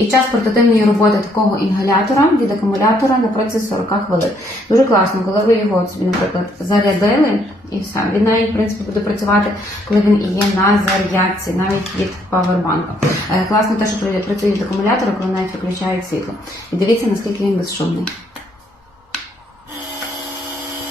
І час портативної роботи такого інгалятора від акумулятора на протязі 40 хвилин. Дуже класно, коли ви його собі, наприклад, зарядили і все. Він навіть в принципі буде працювати, коли він є на зарядці, навіть від павербанка. Е, Класно те, що працює від акумулятора, коли навіть виключають світло. І дивіться, наскільки він безшумний.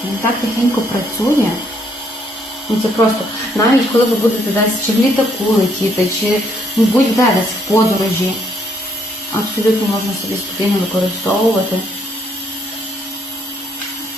Він так тихенько працює. Ну це просто навіть коли ви будете десь чи в літаку летіти, чи ну, будь-де десь в подорожі. Абсолютно можна собі спокійно використовувати.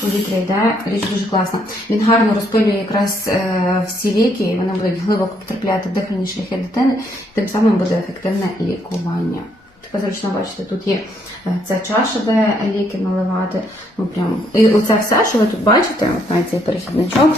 Повітря йде, річ дуже класна. Він гарно розпилює якраз е, всі ліки, і вони будуть глибоко потрапляти в дихальні шляхи дитини, і тим самим буде ефективне лікування. Таке зручно бачите, тут є е, ця чаша, де ліки наливати. Ну прям і оце все, що ви тут бачите, от цей перехідничок,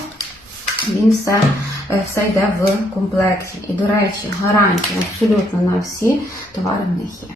він все, е, все йде в комплекті. І, до речі, гарантія абсолютно на всі товари в них є.